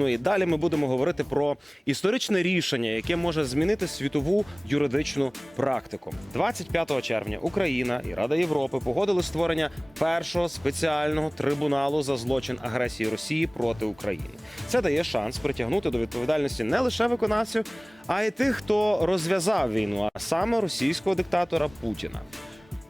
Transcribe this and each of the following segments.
Ну і далі ми будемо говорити про історичне рішення, яке може змінити світову юридичну практику. 25 червня Україна і Рада Європи погодили створення першого спеціального трибуналу за злочин агресії Росії проти України. Це дає шанс притягнути до відповідальності не лише виконавців, а й тих, хто розв'язав війну, а саме російського диктатора Путіна.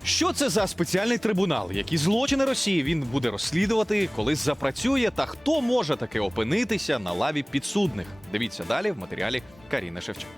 Що це за спеціальний трибунал? Які злочини Росії він буде розслідувати, коли запрацює, та хто може таки опинитися на лаві підсудних? Дивіться далі в матеріалі Каріни Шевчук.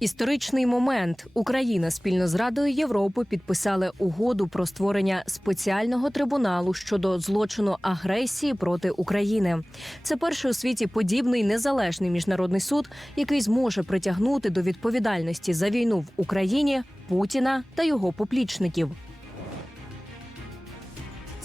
Історичний момент Україна спільно з Радою Європи підписали угоду про створення спеціального трибуналу щодо злочину агресії проти України. Це перший у світі подібний незалежний міжнародний суд, який зможе притягнути до відповідальності за війну в Україні Путіна та його поплічників.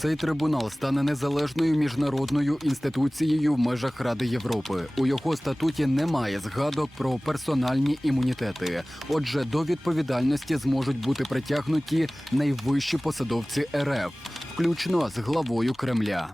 Цей трибунал стане незалежною міжнародною інституцією в межах Ради Європи. У його статуті немає згадок про персональні імунітети. Отже, до відповідальності зможуть бути притягнуті найвищі посадовці РФ, включно з главою Кремля.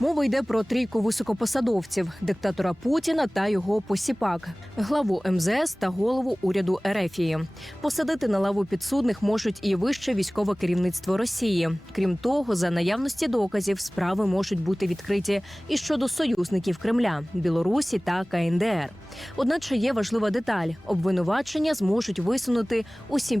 Мова йде про трійку високопосадовців диктатора Путіна та його посіпак, главу МЗС та голову уряду Ерефії. Посадити на лаву підсудних можуть і вище військове керівництво Росії. Крім того, за наявності доказів справи можуть бути відкриті і щодо союзників Кремля Білорусі та КНДР. Одначе є важлива деталь: обвинувачення зможуть висунути усім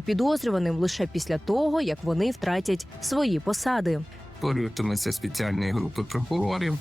підозрюваним лише після того, як вони втратять свої посади. Створюватиметься спеціальні групи прокурорів,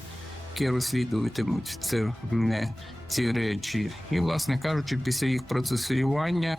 які розслідуватимуть це не ці речі. І, власне кажучи, після їх процесуювання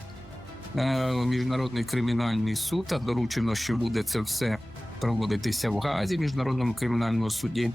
е, міжнародний кримінальний суд а доручено, що буде це все проводитися в Газі, міжнародному кримінальному суді,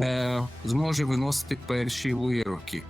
е, зможе виносити перші вироки.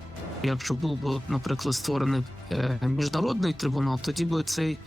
Якщо був би, наприклад, створений е, міжнародний трибунал, тоді би цей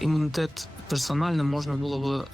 імунітет персонально можна було б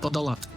подолати.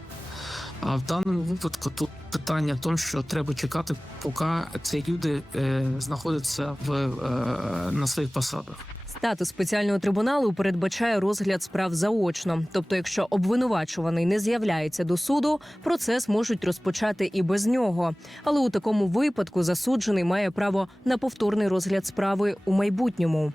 А в даному випадку тут питання в тому, що треба чекати, поки ці люди е, знаходяться в, е, на своїх посадах. Статус спеціального трибуналу передбачає розгляд справ заочно. Тобто, якщо обвинувачуваний не з'являється до суду, процес можуть розпочати і без нього. Але у такому випадку засуджений має право на повторний розгляд справи у майбутньому.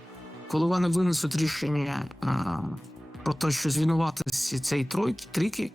Коли вони винесуть рішення а, про те, що звинуватися цієї тройки, трійки,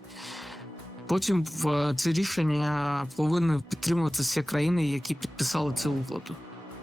потім в це рішення повинні підтримувати всі країни, які підписали цю угоду.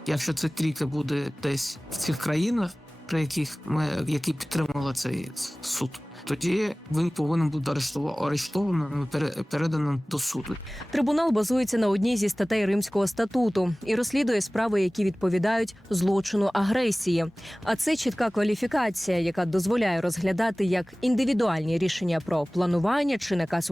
Якщо це трійка буде десь в цих країнах, при яких ми які підтримували цей суд, тоді він повинен бути арештова- арештованим і переданим до суду. Трибунал базується на одній зі статей Римського статуту і розслідує справи, які відповідають злочину агресії. А це чітка кваліфікація, яка дозволяє розглядати як індивідуальні рішення про планування чи наказ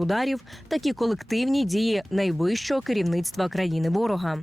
ударів, так і колективні дії найвищого керівництва країни ворога.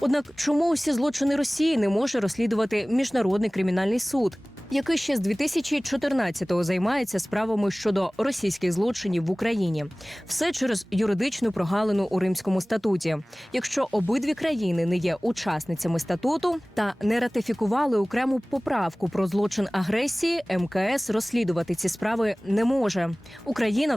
Однак, чому усі злочини Росії не може розслідувати міжнародний кримінальний суд? Який ще з 2014-го займається справами щодо російських злочинів в Україні, все через юридичну прогалину у Римському статуті. Якщо обидві країни не є учасницями статуту та не ратифікували окрему поправку про злочин агресії, МКС розслідувати ці справи не може. Україна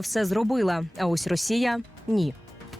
все зробила, а ось Росія ні.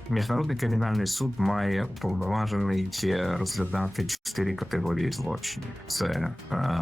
Міжнародний кримінальний суд має уповноважений розглядати чотири категорії злочинів: це е,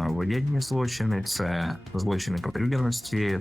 воєнні злочини, це злочини проти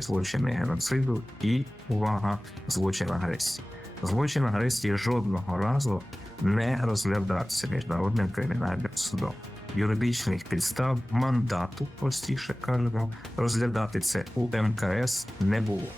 злочини геноциду і увага, злочин агресії. Злочин агресії жодного разу не розглядався міжнародним кримінальним судом. Юридичних підстав мандату, простіше кажемо, розглядати це у МКС не було.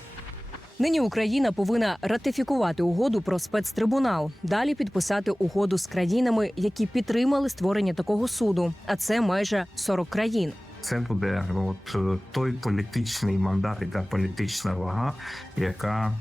Нині Україна повинна ратифікувати угоду про спецтрибунал, далі підписати угоду з країнами, які підтримали створення такого суду. А це майже 40 країн. Це буде от той політичний мандат, та політична вага, яка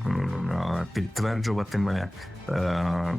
підтверджуватиме е,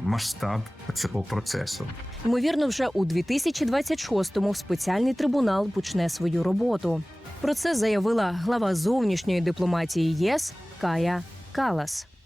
масштаб цього процесу. Ймовірно, вже у 2026-му спеціальний трибунал почне свою роботу. Про це заявила глава зовнішньої дипломатії ЄС Кая Калас.